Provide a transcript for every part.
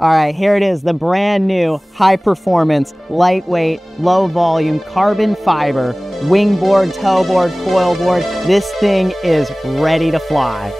All right, here it is, the brand new high performance, lightweight, low volume carbon fiber wingboard, tow board, foil board. This thing is ready to fly.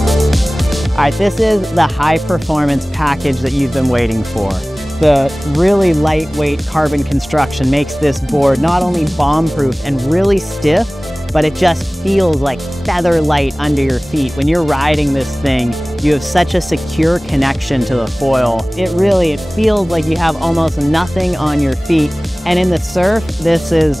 All right, this is the high performance package that you've been waiting for. The really lightweight carbon construction makes this board not only bomb-proof and really stiff, but it just feels like feather light under your feet. When you're riding this thing, you have such a secure connection to the foil. It really, it feels like you have almost nothing on your feet. And in the surf, this is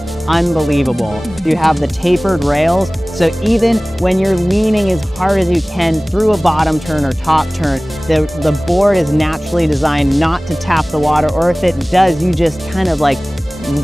unbelievable. You have the tapered rails, so even when you're leaning as hard as you can through a bottom turn or top turn, the, the board is naturally designed not to tap the water, or if it does, you just kind of like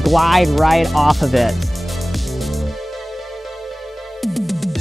glide right off of it.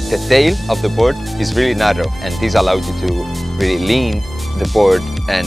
The tail of the board is really narrow and this allows you to really lean the board and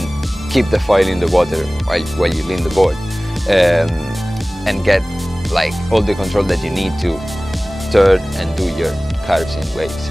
keep the foil in the water while, while you lean the board um, and get like all the control that you need to turn and do your curves in waves.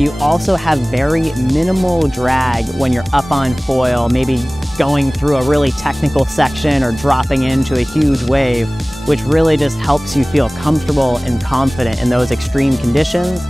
You also have very minimal drag when you're up on foil, maybe going through a really technical section or dropping into a huge wave, which really just helps you feel comfortable and confident in those extreme conditions.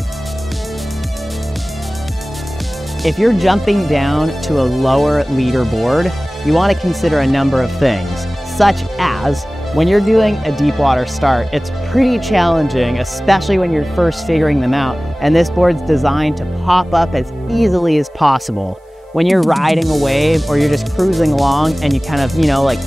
If you're jumping down to a lower liter board, you want to consider a number of things, such as when you're doing a deep water start, it's pretty challenging, especially when you're first figuring them out. And this board's designed to pop up as easily as possible. When you're riding a wave or you're just cruising along and you kind of, you know, like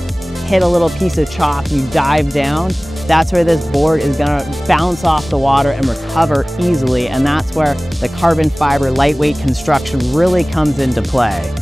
hit a little piece of chalk, you dive down, that's where this board is gonna bounce off the water and recover easily. And that's where the carbon fiber lightweight construction really comes into play.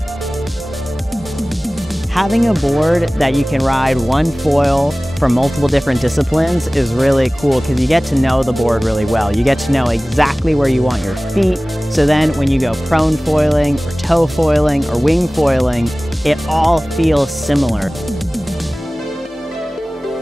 Having a board that you can ride one foil for multiple different disciplines is really cool because you get to know the board really well. You get to know exactly where you want your feet. So then when you go prone foiling or tow foiling or wing foiling, it all feels similar.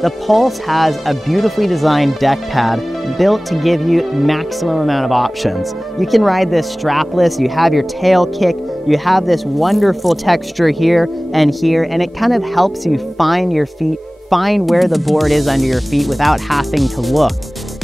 The Pulse has a beautifully designed deck pad built to give you maximum amount of options. You can ride this strapless, you have your tail kick, you have this wonderful texture here and here, and it kind of helps you find your feet, find where the board is under your feet without having to look.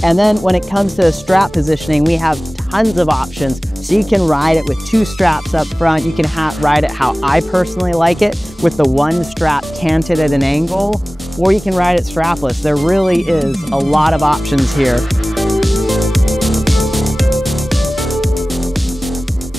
And then when it comes to strap positioning, we have tons of options. So you can ride it with two straps up front. You can ride it how I personally like it, with the one strap canted at an angle, or you can ride it strapless. There really is a lot of options here.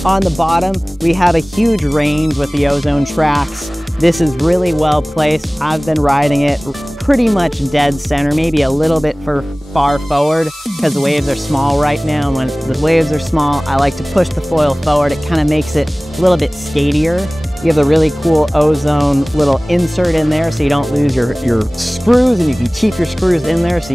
On the bottom, we have a huge range with the Ozone tracks. This is really well placed. I've been riding it pretty much dead center, maybe a little bit for far forward because the waves are small right now. And when the waves are small, I like to push the foil forward. It kind of makes it a little bit skatier. You have a really cool ozone little insert in there so you don't lose your, your screws and you can keep your screws in there so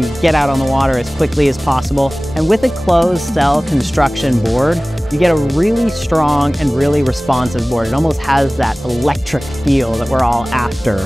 you get out on the water as quickly as possible. And with a closed cell construction board, you get a really strong and really responsive board. It almost has that electric feel that we're all after.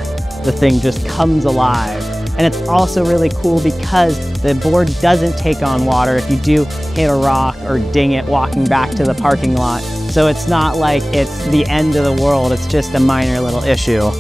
The thing just comes alive. And it's also really cool because the board doesn't take on water if you do hit a rock or ding it walking back to the parking lot. So it's not like it's the end of the world, it's just a minor little issue.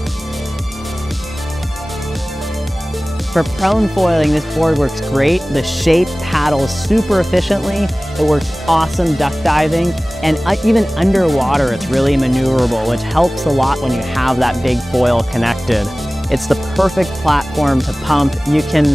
For prone foiling, this board works great. The shape paddles super efficiently. It works awesome duck diving. And uh, even underwater, it's really maneuverable, which helps a lot when you have that big foil connected. It's the perfect platform to pump. You can,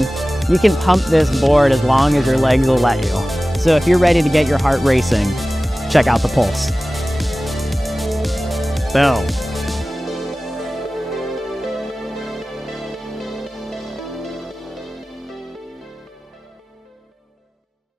you can pump this board as long as your legs will let you. So if you're ready to get your heart racing, check out the Pulse. Boom.